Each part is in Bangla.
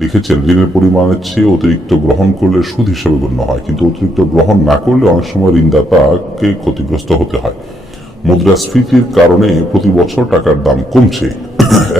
লিখেছেন, ঋণের পরিমাণের চেয়ে অতিরিক্ত গ্রহণ করলে সুদ হিসেবে গণ্য হয়, কিন্তু অতিরিক্ত গ্রহণ না করলে অনেক সময় ঋণদাতাকে ক্ষতিগ্রস্ত হতে হয়। মুদ্রাস্ফীতির কারণে প্রতি বছর টাকার দাম কমছে।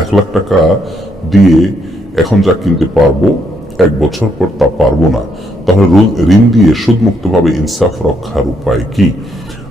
এক লাখ টাকা দিয়ে এখন যা কিনতে পারব, এক বছর পর তা পারব না। তাহলে ঋণ দিয়ে সুদমুক্তভাবে ইনসাফ রক্ষার উপায় কি?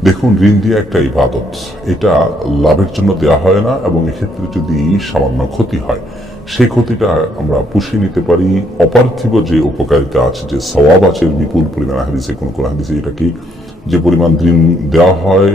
দেখুন, ঋণ দেওয়া একটা ইবাদত। এটা লাভের জন্য দেওয়া হয় না এবং এক্ষেত্রে যদি সামান্য ক্ষতি হয়, সেই ক্ষতিটা আমরা পুষিয়ে নিতে পারি। অপার্থিব যে উপকারিতা আছে, যে সওয়াব আছে, বিপুল পরিমাণ হাদিসে, কোন কোন হাদিসে এটা কি যে পরিমাণ ঋণ দেওয়া হয়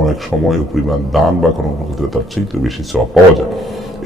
অনেক সময় ওই পরিমাণ দান বা কোনো কোনো ক্ষেত্রে তার চাইতে বেশি সওয়াব পাওয়া যায়।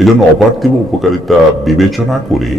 এই জন্য অপার্থিব উপকারিতা বিবেচনা করে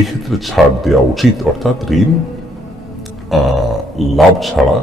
এক্ষেত্রে ছাড় দেওয়া উচিত। অর্থাৎ ঋণ লাভ ছাড়া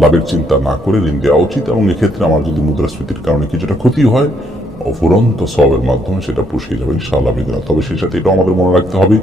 লাভের চিন্তা না করে ঋণ দেওয়া উচিত এবং এক্ষেত্রে আমার যদি মুদ্রাস্ফীতির কারণে কিছুটা ক্ষতি হয়, অফুরন্ত সবের মাধ্যমে সেটা পুষিয়ে যাবে ইনশাআল্লাহ বিদিনা তবে সেই সাথে এটাও আমাদের মনে রাখতে হবে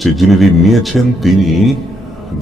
যে যিনি ঋণ নিয়েছেন, তিনি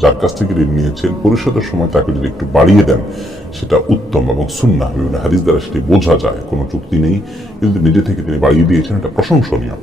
যার কাছ থেকে ঋণ নিয়েছেন, পরিশোধের সময় তাকে যদি একটু বাড়িয়ে দেন, সেটা উত্তম এবং সুন্না বিভিন্ন হাদিস দ্বারা সেটি বোঝা যায়, কোনো চুক্তি নেই। কিন্তু নিজে থেকে তিনি বাড়িয়ে দিয়েছেন, এটা প্রশংসনীয়।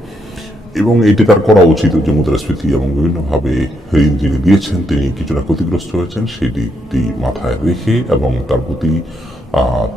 এবং এটি তার করা উচিত যে মুদ্রাস্ফীতি এবং বিভিন্নভাবে ঋণ যিনি দিয়েছেন, তিনি কিছুটা ক্ষতিগ্রস্ত হয়েছেন দিকটি মাথায় রেখে এবং তার প্রতি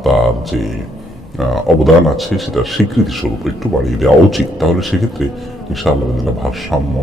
তার যে অবদান আছে, সেটার স্বীকৃতি স্বরূপ একটু বাড়িয়ে দেওয়া উচিত। তাহলে সেক্ষেত্রে ইনশাআল্লাহ ভারসাম্য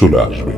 চলে আসবে।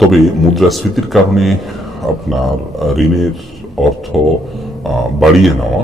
তবে মুদ্রাস্ফীতির কারণে আপনার ঋণের অর্থ বাড়িয়ে নেওয়া,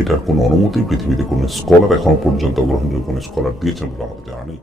এটার কোনো অনুমতি, পৃথিবীতে কোনো স্কলার এখনও পর্যন্ত গ্রহণযোগ্য কোনো স্কলার দিয়েছেন বলে আমাদের জানা নেই।